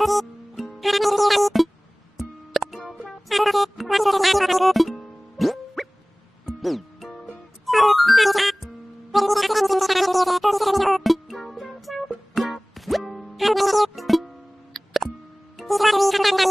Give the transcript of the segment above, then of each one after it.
オ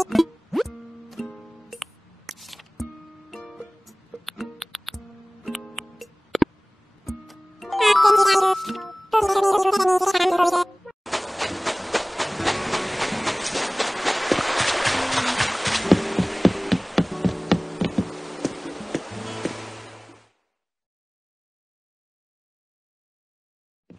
ン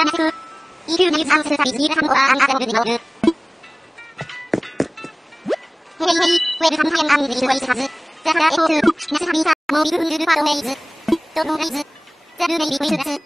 ガメス。イルミューサウスサビニールサムオアンアドブビノール。ヘイヘイ、ウェルサムハイアンアンリーウェイスハズ。ザハラエコー、ナスハビーサ、モビルンルルファロメイズ。ドノーレイズ。ザルメイビウィルス。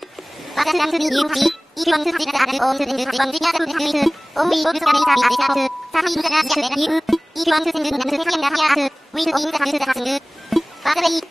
ワザスランスビリューハシ。イキワンスハジラアルオンスレンルリワンジニアサムデスルイス。オンウィーボルスカメイサビアデサオス。サハインザラジャスレラニュー。イキワンスセンルナムスハイアンダハヤース。ウィルオインザハルスザハスンル。ワザレイ。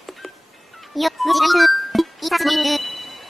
よ、ムジライス。イタスミンル。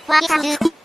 ワリカンル。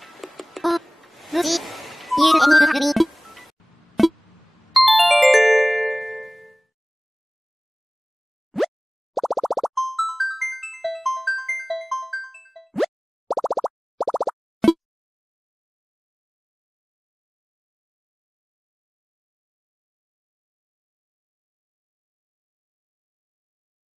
無事、ユーエニールハルミ。